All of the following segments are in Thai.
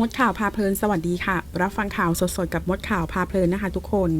มดข่าวพาเพลินสวัสดีค่ะ รับฟังข่าวสดๆกับมดข่าวพาเพลินนะคะทุกคน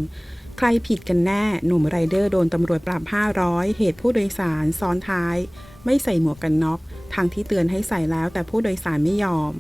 ใครผิดกันแน่ หนุ่มไรเดอร์โดนตำรวจปรับ 500 เหตุผู้โดยสารซ้อนท้าย ไม่ใส่หมวกกันน็อกทางที่เตือนให้ใส่แล้วแต่ผู้โดยสารไม่ยอม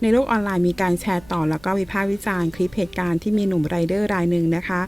ในโลกออนไลน์มีการแชร์ต่อแล้วก็วิพากษ์วิจารณ์คลิปเหตุการณ์ที่มีหนุ่มไรเดอร์รายหนึ่งนะคะ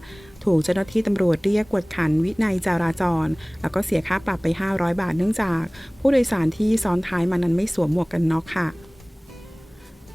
ถูกเจ้าหน้าที่ตำรวจเรียกกวดขันวินัยจราจร แล้วก็เสียค่าปรับไป 500 บาทเนื่องจาก ผู้โดยสารที่ซ้อนท้ายมานั้นไม่สวมหมวกกันน็อกค่ะโ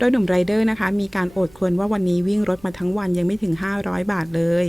ยหนุ่มไรเดอร์นะคะ มีการโอดควญว่าวันนี้วิ่งรถมาทั้งวันยังไม่ถึง 500 บาทเลย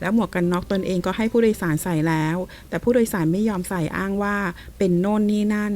แล้วหมวกกันน็อกตนเองก็ให้ผู้โดยสารใส่แล้ว แต่ผู้โดยสารไม่ยอมใส่อ้างว่าเป็นโน่นนี่นั่น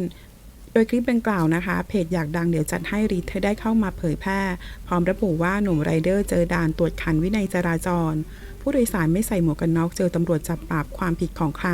โดยคลิปดังกล่าวนะคะ เพจอยากดังเดี๋ยวจัดให้รีเธอได้เข้ามาเผยแพร่ พร้อมระบุว่าหนุ่มไรเดอร์เจอด่านตรวจขันวินัยจราจร ผู้โดยสารไม่ใส่หมวกกันน็อกเจอตำรวจจับปรับความผิดของใคร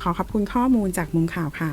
ขอขอบคุณข้อมูลจากมุมข่าวค่ะ